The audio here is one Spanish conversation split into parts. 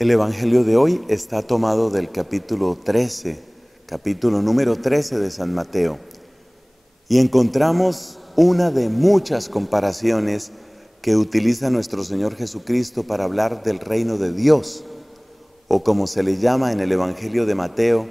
El Evangelio de hoy está tomado del capítulo 13, capítulo número 13 de San Mateo, y encontramos una de muchas comparaciones que utiliza nuestro Señor Jesucristo para hablar del reino de Dios, o como se le llama en el Evangelio de Mateo,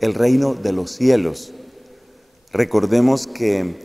el reino de los cielos. Recordemos que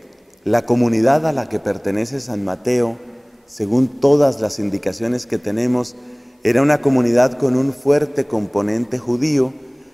la comunidad a la que pertenece San Mateo, según todas las indicaciones que tenemos, era una comunidad con un fuerte componente judío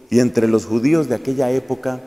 y entre los judíos de aquella época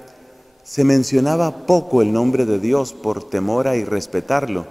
se mencionaba poco el nombre de Dios por temor a irrespetarlo.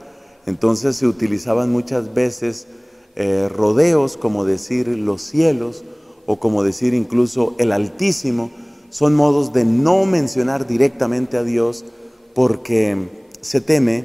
Entonces se utilizaban muchas veces eh, rodeos como decir los cielos o como decir incluso el Altísimo. Son modos de no mencionar directamente a Dios porque se teme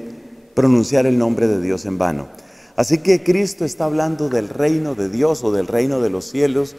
pronunciar el nombre de Dios en vano. Así que Cristo está hablando del reino de Dios o del reino de los cielos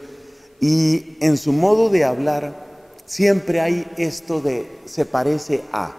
y en su modo de hablar siempre hay esto de se parece a.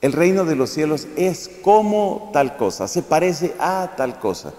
El reino de los cielos es como tal cosa, se parece a tal cosa.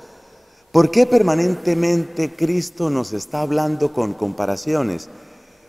¿Por qué permanentemente Cristo nos está hablando con comparaciones?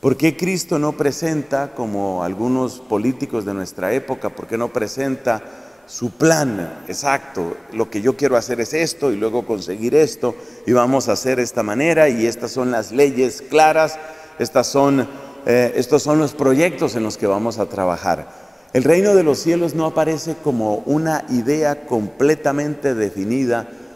¿Por qué Cristo no presenta, como algunos políticos de nuestra época, por qué no presenta su plan exacto. Lo que yo quiero hacer es esto y luego conseguir esto y vamos a hacer esta manera y estas son las leyes claras, estas son, eh, estos son los proyectos en los que vamos a trabajar. El reino de los cielos no aparece como una idea completamente definida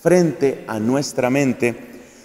frente a nuestra mente,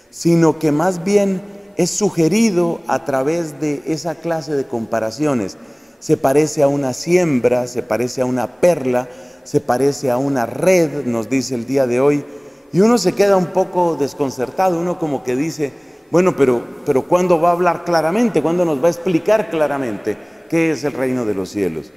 sino que más bien es sugerido a través de esa clase de comparaciones. Se parece a una siembra, se parece a una perla, se parece a una red, nos dice el día de hoy, y uno se queda un poco desconcertado, uno como que dice, bueno, pero, pero ¿cuándo va a hablar claramente? ¿Cuándo nos va a explicar claramente qué es el reino de los cielos?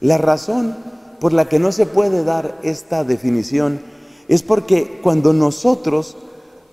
La razón por la que no se puede dar esta definición es porque cuando nosotros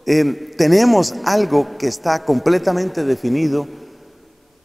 em, tenemos algo que está completamente definido,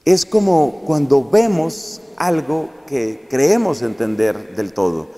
es como cuando vemos algo que creemos entender del todo.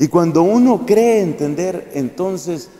Y cuando uno cree entender, entonces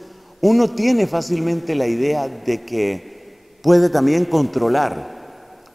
uno tiene fácilmente la idea de que puede también controlar.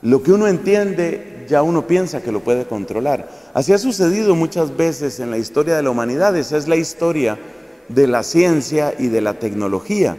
Lo que uno entiende, ya uno piensa que lo puede controlar. Así ha sucedido muchas veces en la historia de la humanidad. Esa es la historia de la ciencia y de la tecnología.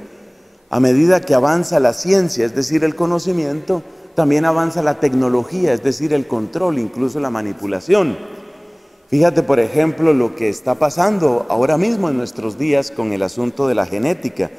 A medida que avanza la ciencia, es decir, el conocimiento, también avanza la tecnología, es decir, el control, incluso la manipulación. Fíjate, por ejemplo, lo que está pasando ahora mismo en nuestros días con el asunto de la genética.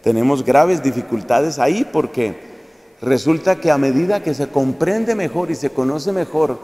Tenemos graves dificultades ahí porque resulta que a medida que se comprende mejor y se conoce mejor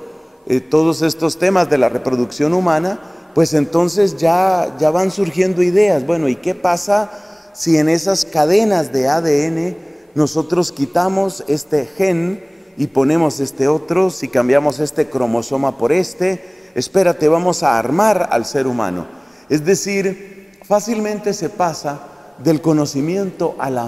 eh, todos estos temas de la reproducción humana, pues entonces ya, ya van surgiendo ideas. Bueno, ¿y qué pasa si en esas cadenas de ADN nosotros quitamos este gen y ponemos este otro, si cambiamos este cromosoma por este? Espérate, vamos a armar al ser humano. Es decir, fácilmente se pasa del conocimiento a la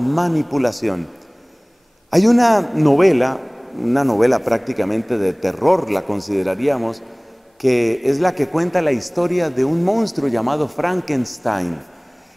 manipulación. Hay una novela, una novela prácticamente de terror, la consideraríamos, que es la que cuenta la historia de un monstruo llamado Frankenstein.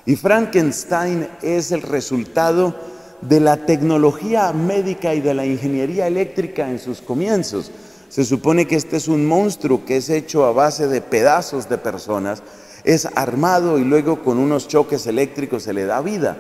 Y Frankenstein es el resultado de la tecnología médica y de la ingeniería eléctrica en sus comienzos. Se supone que este es un monstruo que es hecho a base de pedazos de personas, es armado y luego con unos choques eléctricos se le da vida.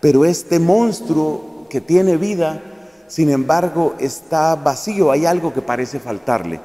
Pero este monstruo que tiene vida, sin embargo, está vacío, hay algo que parece faltarle.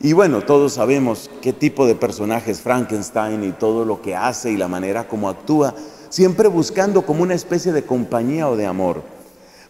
Y bueno, todos sabemos qué tipo de personaje es Frankenstein y todo lo que hace y la manera como actúa, siempre buscando como una especie de compañía o de amor.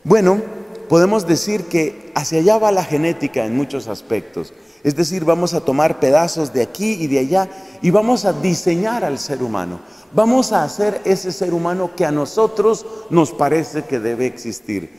Bueno, podemos decir que hacia allá va la genética en muchos aspectos. Es decir, vamos a tomar pedazos de aquí y de allá y vamos a diseñar al ser humano. Vamos a hacer ese ser humano que a nosotros nos parece que debe existir.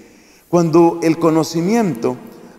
Cuando el conocimiento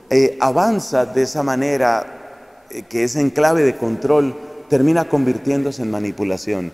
eh, avanza de esa manera, eh, que es en clave de control, termina convirtiéndose en manipulación.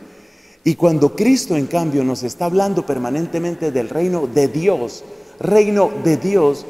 Y cuando Cristo, en cambio, nos está hablando permanentemente del reino de Dios, reino de Dios,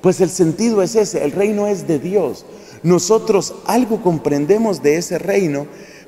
pues el sentido es ese, el reino es de Dios. Nosotros algo comprendemos de ese reino,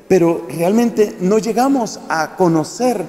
pero realmente no llegamos a conocer,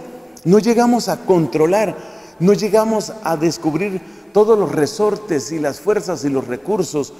no llegamos a controlar, no llegamos a descubrir todos los resortes y las fuerzas y los recursos,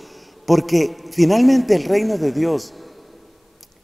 porque finalmente el reino de Dios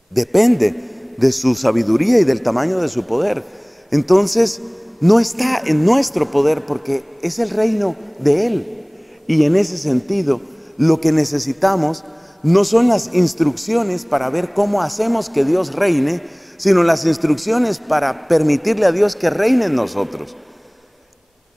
depende de su sabiduría y del tamaño de su poder. Entonces, no está en nuestro poder porque es el reino de Él. Y en ese sentido, lo que necesitamos no son las instrucciones para ver cómo hacemos que Dios reine, sino las instrucciones para permitirle a Dios que reine en nosotros.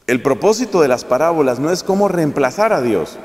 El propósito de las parábolas no es cómo reemplazar a Dios.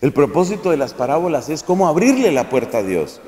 El propósito de las parábolas es cómo abrirle la puerta a Dios.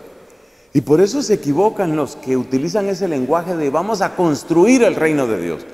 Y por eso se equivocan los que utilizan ese lenguaje de vamos a construir el reino de Dios.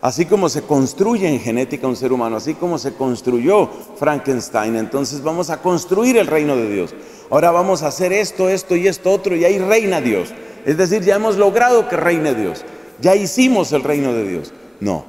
Así como se construye en genética un ser humano, así como se construyó Frankenstein, entonces vamos a construir el reino de Dios. Ahora vamos a hacer esto, esto y esto otro y ahí reina Dios. Es decir, ya hemos logrado que reine Dios. Ya hicimos el reino de Dios. No,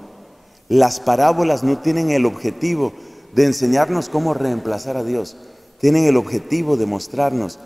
las parábolas no tienen el objetivo de enseñarnos cómo reemplazar a Dios. Tienen el objetivo de mostrarnos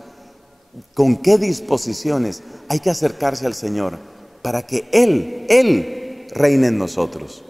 con qué disposiciones hay que acercarse al Señor para que Él, Él reine en nosotros.